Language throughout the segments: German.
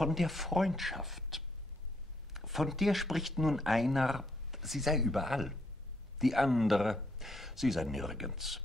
Von der Freundschaft. Von der spricht nun einer, sie sei überall. Die andere, sie sei nirgends.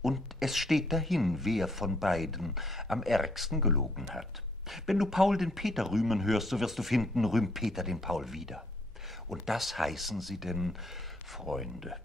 Und es steht dahin, wer von beiden am ärgsten gelogen hat. Wenn du Paul den Peter rühmen hörst, so wirst du finden, rühmt Peter den Paul wieder. Und das heißen sie denn Freunde.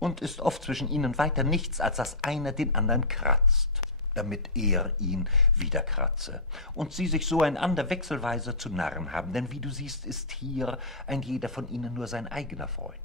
Und ist oft zwischen ihnen weiter nichts, als dass einer den anderen kratzt, damit er ihn wieder kratze. Und sie sich so einander wechselweise zu Narren haben, denn wie du siehst, ist hier ein jeder von ihnen nur sein eigener Freund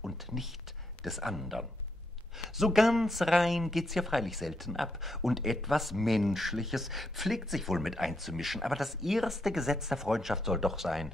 und nicht des andern. So ganz rein geht's ja freilich selten ab, und etwas Menschliches pflegt sich wohl mit einzumischen, aber das erste Gesetz der Freundschaft soll doch sein,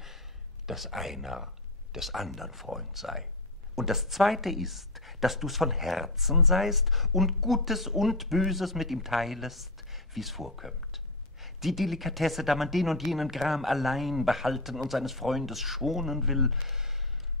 dass einer des andern Freund sei. Und das zweite ist, dass du's von Herzen seist und Gutes und Böses mit ihm teilest, wie's vorkömmt. Die Delikatesse, da man den und jenen Gram allein behalten und seines Freundes schonen will,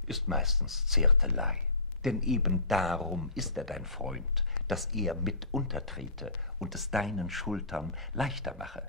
ist meistens Zärtelei. Denn eben darum ist er dein Freund, dass er mit untertrete und es deinen Schultern leichter mache.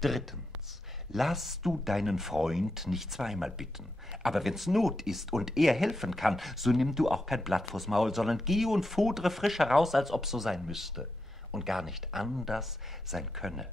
Drittens, lass du deinen Freund nicht zweimal bitten. Aber wenn's Not ist und er helfen kann, so nimm du auch kein Blatt vors Maul, sondern geh und fodre frisch heraus, als ob so sein müsste und gar nicht anders sein könne.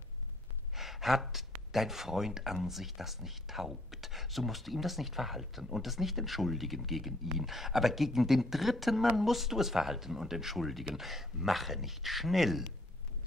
Hat dein Freund an sich das nicht taugt, so musst du ihm das nicht verhalten und es nicht entschuldigen gegen ihn, aber gegen den dritten Mann musst du es verhalten und entschuldigen. Mache nicht schnell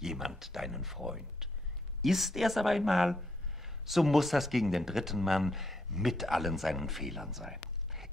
jemand deinen Freund. Ist er's aber einmal, so muss das gegen den dritten Mann mit allen seinen Fehlern sein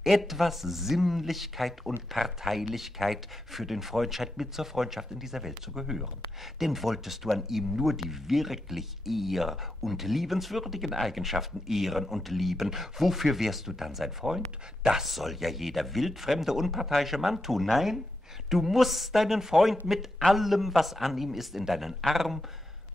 etwas Sinnlichkeit und Parteilichkeit für den Freund scheint mit zur Freundschaft in dieser Welt zu gehören. Denn wolltest du an ihm nur die wirklich ehr- und liebenswürdigen Eigenschaften ehren und lieben, wofür wärst du dann sein Freund? Das soll ja jeder wildfremde, unparteiische Mann tun. Nein, du musst deinen Freund mit allem, was an ihm ist, in deinen Arm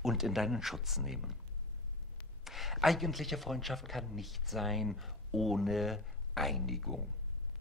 und in deinen Schutz nehmen. Eigentliche Freundschaft kann nicht sein ohne Einigung.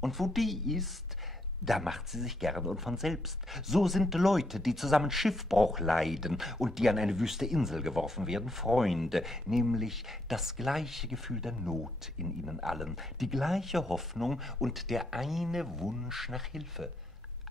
Und wo die ist, da macht sie sich gern und von selbst. So sind Leute, die zusammen Schiffbruch leiden und die an eine wüste Insel geworfen werden, Freunde, nämlich das gleiche Gefühl der Not in ihnen allen, die gleiche Hoffnung und der eine Wunsch nach Hilfe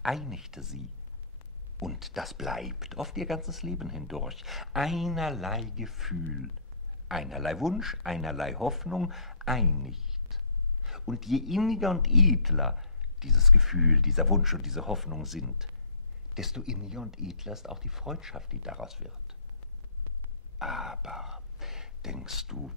einigte sie. Und das bleibt oft ihr ganzes Leben hindurch. Einerlei Gefühl, einerlei Wunsch, einerlei Hoffnung, einig und je inniger und edler dieses Gefühl, dieser Wunsch und diese Hoffnung sind, desto inniger und edler ist auch die Freundschaft, die daraus wird. Aber denkst du,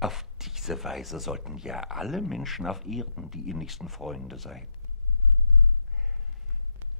auf diese Weise sollten ja alle Menschen auf Erden die innigsten Freunde sein?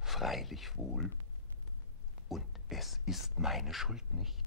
Freilich wohl. Und es ist meine Schuld nicht,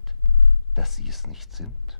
dass sie es nicht sind.